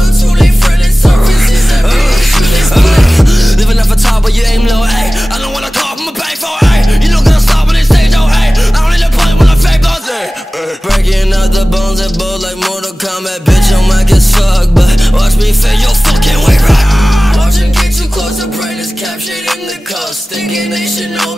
them too late, friend, and surfaces and bitches. Uh, living off a top, but you aim low, Hey, I don't wanna call from a bank for ayy. You don't gonna stop when they stage, oh ayy. I don't need a point when I fake those, ayy. Breaking up the bones that bow like Mortal Kombat, bitch. I'm whack as fuck, but watch me fail your fucking way, right? Watch get too close, the brain is captured in the cuffs, thinking they should know.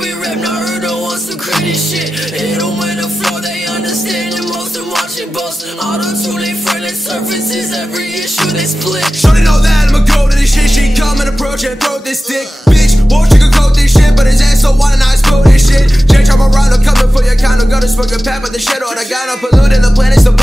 All Auto-tune friendly surfaces, every issue they split. Shorty know that I'ma go to this shit She come and approach and throw this dick, Bitch, won't you coat this shit? But his ass so wide and I explode this shit. J-Chop around, I'm coming for your kind of Gotta smoke pack the shit All I got, I'm polluting the planet, so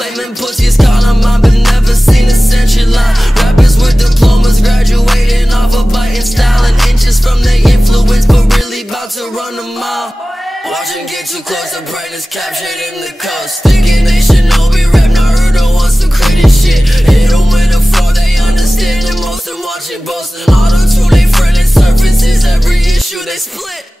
Watching get too close, the brain is captured in the cuffs Thinking they should know me, rap Naruto want some crazy shit. Hit them with a flow, they understand the most and watch it all Auto-tune, they friendly surfaces, every issue they split.